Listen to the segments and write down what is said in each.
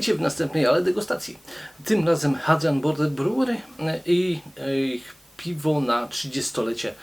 Witajcie w następnej ale degustacji. Tym razem Hadrian Border Brewery e, i e, ich piwo na 30-lecie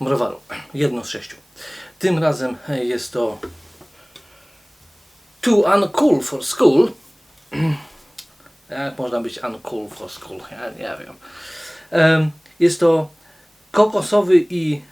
browaru. Jedno z sześciu. Tym razem e, jest to Too Uncool for School. Jak można być uncool for school? Ja nie wiem. Em, Jest to kokosowy i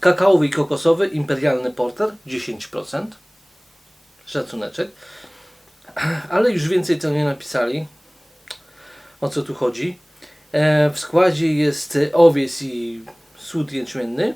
kakaowy i kokosowy imperialny porter 10%. Szacuneczek. Ale już więcej to nie napisali. O co tu chodzi? E, w składzie jest e, owiec i słód jęczmienny.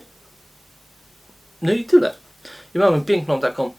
No i tyle. I mamy piękną taką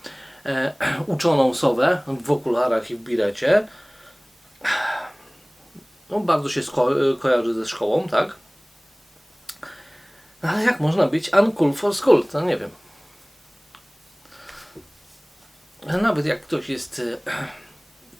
e, uczoną sowę w okularach i w birecie. No, bardzo się sko- kojarzy ze szkołą, tak? No, Ale jak można być uncool for school? To nie wiem. Nawet jak ktoś jest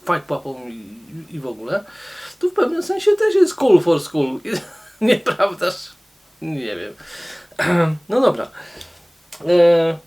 e, fajpłapą i, i w ogóle, to w pewnym sensie też jest cool for school. Nieprawdaż? Nie wiem. No dobra. E,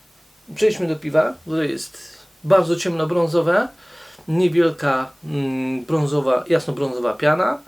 przejdźmy do piwa, które jest bardzo ciemnobrązowe. Niewielka mm, brązowa, jasnobrązowa piana.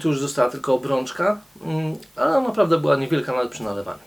Tu już została tylko obrączka, mm, ale naprawdę była niewielka nawet przy nalewaniu.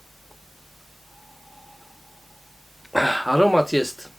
Aromat jest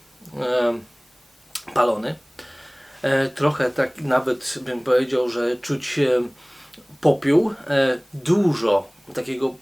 e, palony. E, trochę tak nawet bym powiedział, że czuć popiół. E, dużo takiego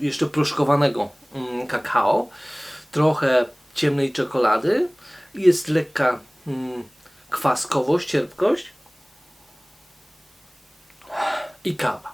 jeszcze proszkowanego mm, kakao. Trochę ciemnej czekolady. Jest lekka mm, kwaskowość, cierpkość. I kawa.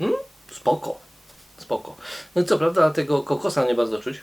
Mm? Spoko. Spoko. No i co prawda tego kokosa nie bardzo czuć.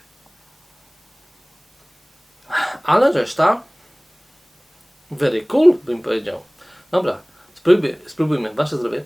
Ale reszta very cool bym powiedział. Dobra, spróbujmy, spróbujmy. Wasze zdrowie.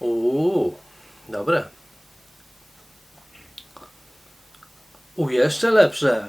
Uuu, dobre. U, jeszcze lepsze.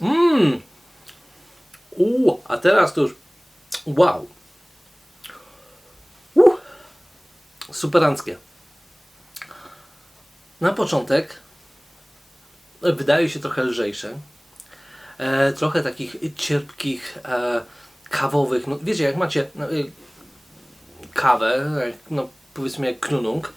Mmm. U, a teraz to już wow. Uh. Superanckie. Na początek e, wydaje się trochę lżejsze. E, trochę takich cierpkich, e, kawowych. No, wiecie, jak macie no, y, kawę, no, powiedzmy jak knunung,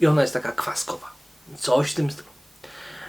i ona jest taka kwaskowa. Coś w tym stylu.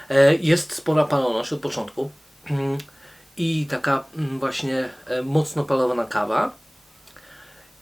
E, jest spora paloność od początku. Mm, I taka mm, właśnie e, mocno palowana kawa.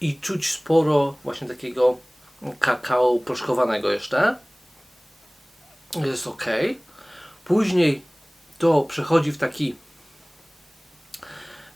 I czuć sporo właśnie takiego kakao proszkowanego jeszcze jest ok. Później to przechodzi w taki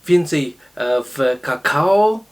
więcej e, w kakao,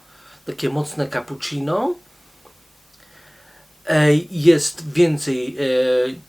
takie mocne cappuccino. E, Jest więcej e,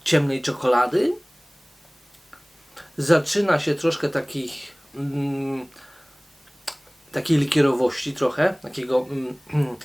ciemnej czekolady. Zaczyna się troszkę takich mm, takiej likierowości trochę, takiego mm,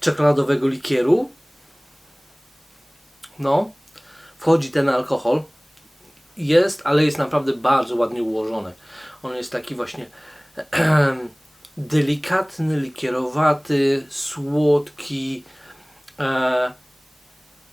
czekoladowego likieru. No, wchodzi ten alkohol. Jest, ale jest naprawdę bardzo ładnie ułożony. On jest taki właśnie delikatny, likierowaty, słodki, e,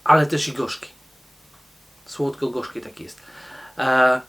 ale też i gorzki. Słodko-gorzki taki jest. E,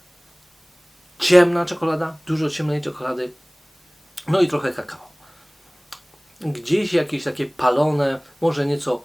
ciemna czekolada, dużo ciemnej czekolady, no i trochę kakao. Gdzieś jakieś takie palone, może nieco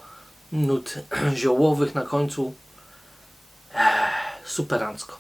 nut ziołowych na końcu. Superancko.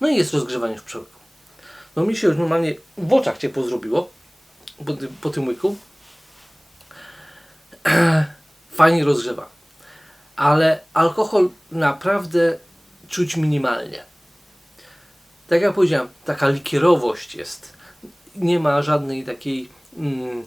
No i jest rozgrzewanie w przełyku. No mi się już normalnie w oczach ciepło zrobiło po, po tym łyku. Fajnie rozgrzewa. Ale alkohol naprawdę czuć minimalnie. Tak jak powiedziałem, taka likierowość jest. Nie ma żadnej takiej mm,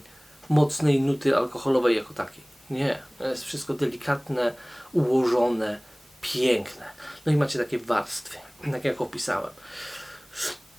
mocnej nuty alkoholowej jako takiej. Nie. Jest wszystko delikatne, ułożone, piękne. No i macie takie warstwy, tak jak opisałem.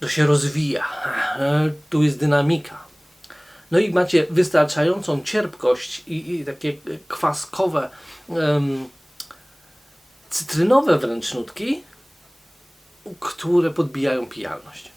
To się rozwija. E, Tu jest dynamika. No i macie wystarczającą cierpkość i, i takie kwaskowe, em, cytrynowe wręcz nutki, które podbijają pijalność.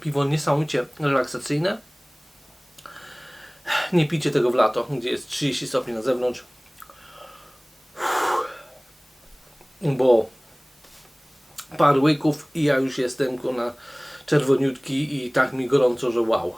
Piwo niesamowicie relaksacyjne. Nie pijcie tego w lato, gdzie jest 30 stopni na zewnątrz. bo parę łyków i ja już jestem na czerwoniutki i tak mi gorąco, że wow.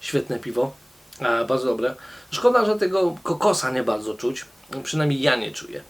Świetne piwo, e, bardzo dobre. Szkoda, że tego kokosa nie bardzo czuć, przynajmniej ja nie czuję.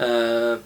E,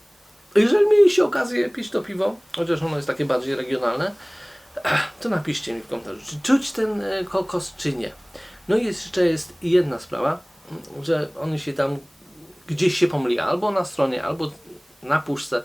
jeżeli mieliście okazję pić to piwo, chociaż ono jest takie bardziej regionalne, to napiszcie mi w komentarzu, czy czuć ten e, kokos, czy nie. No i jeszcze jest jedna sprawa, że on się tam gdzieś się pomyli, albo na stronie, albo na puszce,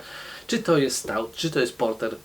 czy to jest stout, czy to jest porter,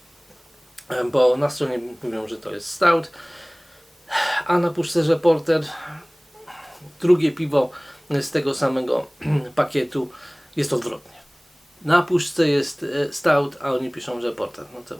E, bo na stronie mówią, że to jest stout, a na puszce, że porter, drugie piwo z tego samego pakietu jest odwrotnie. Na puszce jest e, stout, a oni piszą, że porter. No to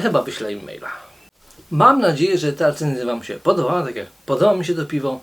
chyba wyślę im maila. Mam nadzieję, że ta recenzja Wam się podobała. Tak jak podoba mi się to piwo,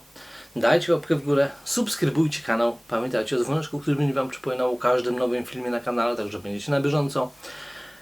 dajcie łapkę w górę, subskrybujcie kanał. Pamiętajcie o dzwoneczku, który będzie Wam przypominał o każdym nowym filmie na kanale, także będziecie na bieżąco.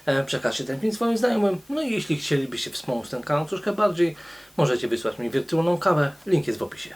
E, Przekażcie ten film swoim znajomym. No i jeśli chcielibyście wspomóc ten kanał troszkę bardziej, możecie wysłać mi wirtualną kawę. Link jest w opisie.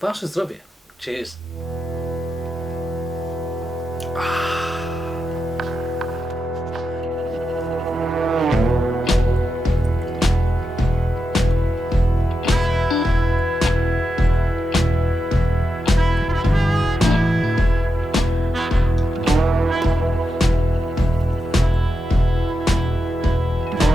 Wasze zdrowie. Cheers.